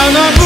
I'm not